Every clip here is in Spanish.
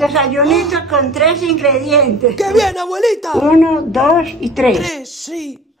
Desayunito con tres ingredientes. ¡Qué bien, abuelita! Uno, dos y tres. Tres, sí.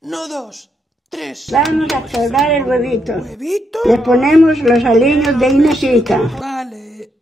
No dos. Tres. Vamos a quebrar el huevito. ¿Huevito? Le ponemos los aliños de Inesita Vale.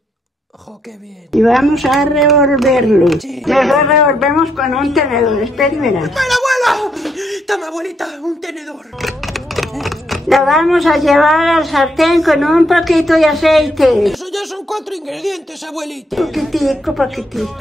Jo, qué bien. y vamos a revolverlo. Sí. Lo revolvemos con un tenedor. Espera verá. ¡Espera, abuela! Toma, abuelita, un tenedor. Lo vamos a llevar al sartén con un poquito de aceite. Eso ya son cuatro ingredientes, abuelita. Poquitico, poquitico.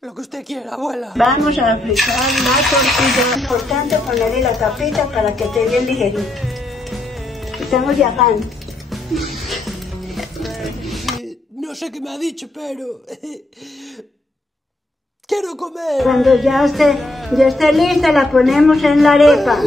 Lo que usted quiera, abuela. Vamos a fritar la tortilla. Importante ponerle la tapita para que esté bien ligerito. Estamos ya pan. Eh, No sé qué me ha dicho, pero... Quiero comer. Cuando ya esté, ya esté lista, la ponemos en la arepa.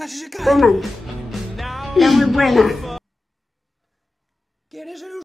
¡Ah, ¡Comida! ¡Uy! Casi se cae. Coman. Está muy buena. ¿Quieres ser